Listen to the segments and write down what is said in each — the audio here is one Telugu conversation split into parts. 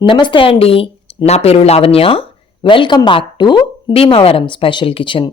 నమస్తే అండి. నా పేరు Lavanya. Welcome back to Bhimavaram special kitchen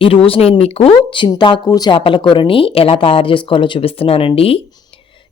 ఈరోజు నేను మీకు చింతాకు చేపల కూరని ఎలా తయారు చేసుకోవాలో చూపిస్తున్నానండి.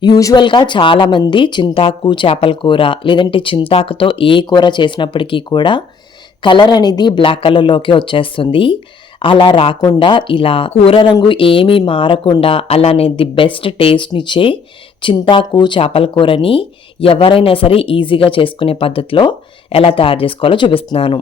యూజువల్గా చాలామంది చింతాకు చేపల కూర లేదంటే చింతాకుతో ఏ కూర చేసినప్పటికీ కూడా కలర్ అనేది బ్లాక్ కలర్లోకి వచ్చేస్తుంది. అలా రాకుండా ఇలా కూర రంగు ఏమీ మారకుండా అలానే ది బెస్ట్ టేస్ట్నిచ్చే చింతాకు చేపల కూరని ఎవరైనా సరే ఈజీగా చేసుకునే పద్ధతిలో ఎలా తయారు చేసుకోవాలో చూపిస్తున్నాను.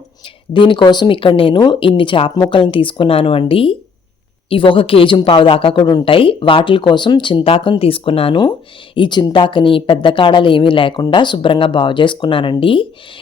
దీనికోసం ఇక్కడ నేను ఇన్ని చేప ముక్కలను తీసుకున్నాను అండి. ఇవి ఒక కేజీ పావు దాకా కూడా ఉంటాయి. వాటి కోసం చింతాకుని తీసుకున్నాను. ఈ చింతాకుని పెద్ద కాడలు ఏమీ లేకుండా శుభ్రంగా బాగు చేసుకున్నానండి.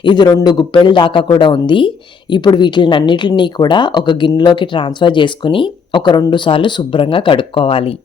ఇది రెండు గుప్పెలు దాకా కూడా ఉంది. ఇప్పుడు వీటిని అన్నిటిని కూడా ఒక గిన్నెలోకి ట్రాన్స్ఫర్ చేసుకుని ఒక రెండు సార్లు శుభ్రంగా కడుక్కోవాలి.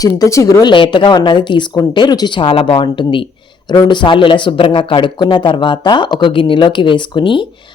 చింత చిగురు లేతగా ఉన్నది తీసుకుంటే రుచి చాలా బాగుంటుంది. రెండుసార్లు ఇలా శుభ్రంగా కడుక్కున్న తర్వాత ఒక గిన్నెలోకి వేసుకుని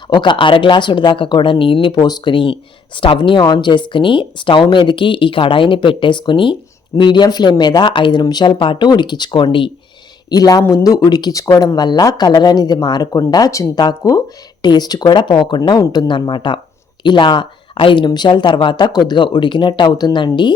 ఒక అరగ్లాసుడు దాకా కూడా నీళ్ళని పోసుకుని స్టవ్ని ఆన్ చేసుకుని స్టవ్ మీదకి ఈ కడాయిని పెట్టేసుకుని మీడియం ఫ్లేమ్ మీద ఐదు నిమిషాల పాటు ఉడికించుకోండి. ఇలా ముందు ఉడికించుకోవడం వల్ల కలర్ అనేది మారకుండా చింతాకు టేస్ట్ కూడా పోకుండా ఉంటుందన్నమాట. ఇలా ఐదు నిమిషాల తర్వాత కొద్దిగా ఉడికినట్టు అవుతుందండి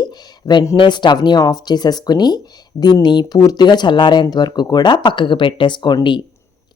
వెంటనే స్టవ్ని ఆఫ్ చేసేసుకుని దీన్ని పూర్తిగా చల్లారేంత వరకు కూడా పక్కకు పెట్టేసుకోండి.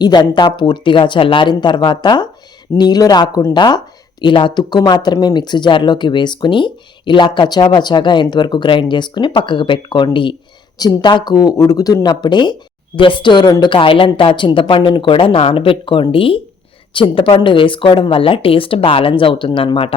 ఇదంతా పూర్తిగా చల్లారిన తర్వాత నీళ్ళు రాకుండా ఇలా తుక్కు మాత్రమే మిక్సీ జార్లోకి వేసుకుని ఇలా కచాబచాగా ఎంతవరకు గ్రైండ్ చేసుకుని పక్కకు పెట్టుకోండి. చింతాకు ఉడుకుతున్నప్పుడే జస్ట్ రెండు కాయలంతా చింతపండును కూడా నానబెట్టుకోండి. చింతపండు వేసుకోవడం వల్ల టేస్ట్ బ్యాలెన్స్ అవుతుందన్నమాట.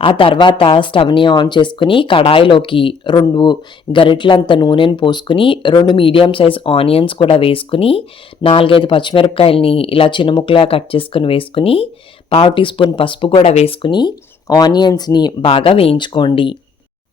ఆ తర్వాత స్టవ్ని ఆన్ చేసుకుని కడాయిలోకి రెండు గరిటలంత నూనెను పోసుకుని రెండు మీడియం సైజ్ ఆనియన్స్ కూడా వేసుకుని నాలుగైదు పచ్చిమిరపకాయలని ఇలా చిన్న ముక్కలా కట్ చేసుకుని వేసుకుని పావు టీ స్పూన్ పసుపు కూడా వేసుకుని ఆనియన్స్ని బాగా వేయించుకోండి.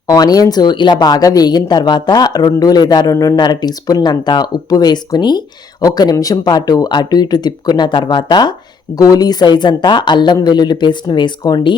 ఆనియన్స్ ఇలా బాగా వేగిన తర్వాత రెండు లేదా రెండున్నర టీ స్పూన్లంతా ఉప్పు వేసుకుని ఒక నిమిషం పాటు అటు ఇటు తిప్పుకున్న తర్వాత గోలీ సైజ్ అంతా అల్లం వెల్లుల్లి పేస్ట్ని వేసుకోండి.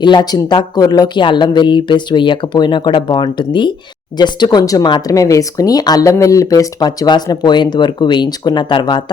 ఇలా చింతాకూరలోకి అల్లం వెల్లుల్లి పేస్ట్ వేయకపోయినా కూడా బాగుంటుంది. జస్ట్ కొంచెం మాత్రమే వేసుకుని అల్లం వెల్లుల్లి పేస్ట్ పచ్చివాసన పోయేంత వరకు వేయించుకున్న తర్వాత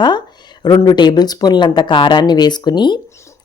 రెండు టేబుల్ స్పూన్లంత కారాన్ని వేసుకుని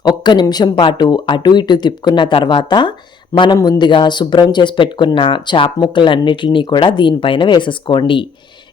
ఒక్క నిమిషం పాటు అటు ఇటు తిప్పుకున్న తర్వాత మనం ముందుగా శుభ్రం చేసి పెట్టుకున్న చేప ముక్కలన్నిటిని కూడా దీనిపైన వేసేసుకోండి.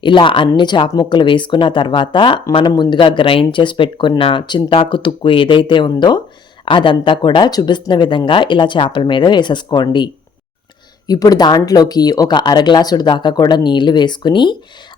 ఇలా అన్ని చేప ముక్కలు వేసుకున్న తర్వాత మనం ముందుగా గ్రైండ్ చేసి పెట్టుకున్న చింతాకు తుక్కు ఏదైతే ఉందో అదంతా కూడా చూపిస్తున్న విధంగా ఇలా చేపల మీద వేసేసుకోండి. ఇప్పుడు దాంట్లోకి ఒక అర గ్లాసుడు దాకా కూడా నీళ్ళు వేసుకుని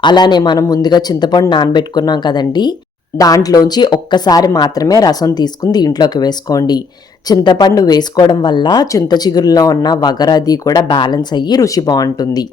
అలానే మనం ముందుగా చింతపండు నానబెట్టుకున్నాం కదండి. దాంట్లోంచి ఒక్కసారి మాత్రమే రసం తీసుకుని దీంట్లోకి వేసుకోండి. చింతపండు వేసుకోవడం వల్ల చింత చిగురులో ఉన్న వగరది కూడా బ్యాలెన్స్ అయ్యి రుచి బాగుంటుంది.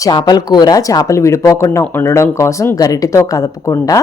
చేపల కూర చేపలు విడిపోకుండా ఉండడం కోసం గరిటితో కదపకుండా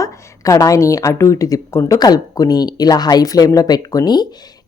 కడాయిని అటు ఇటు తిప్పుకుంటూ కలుపుకుని ఇలా హై ఫ్లేమ్లో పెట్టుకుని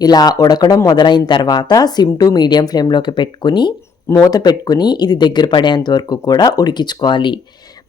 ఇలా ఉడకడం మొదలైన తర్వాత సిమ్ టు మీడియం ఫ్లేమ్లోకి పెట్టుకుని మూత పెట్టుకుని ఇది దగ్గర పడేంత వరకు కూడా ఉడికించుకోవాలి.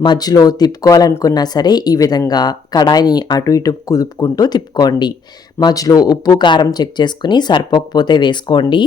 మధ్యలో తిప్పుకోవాలనుకున్నా సరే ఈ విధంగా కడాయిని అటు ఇటు కుదుపుకుంటూ తిప్పుకోండి. మధ్యలో ఉప్పు కారం చెక్ చేసుకుని సరిపోకపోతే వేసుకోండి.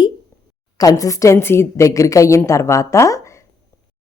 కన్సిస్టెన్సీ దగ్గరికి అయిన తర్వాత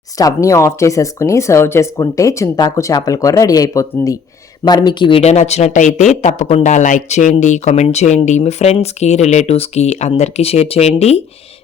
స్టవ్ని ఆఫ్ చేసేసుకుని సర్వ్ చేసుకుంటే చింతాకు చేపల కూర రెడీ అయిపోతుంది. మరి మీకు ఈ వీడియో నచ్చినట్టయితే తప్పకుండా లైక్ చేయండి కామెంట్ చేయండి. మీ ఫ్రెండ్స్కి రిలేటివ్స్కి అందరికీ షేర్ చేయండి.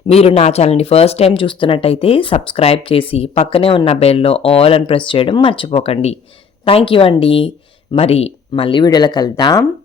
మీరు నా ఛానల్ని ఫస్ట్ టైం చూస్తున్నట్టయితే సబ్స్క్రైబ్ చేసి పక్కనే ఉన్న బెల్లో ఆల్ అని ప్రెస్ చేయడం మర్చిపోకండి. థ్యాంక్ యూ అండి. మరి మళ్ళీ వీడియోలో కలుద్దాం.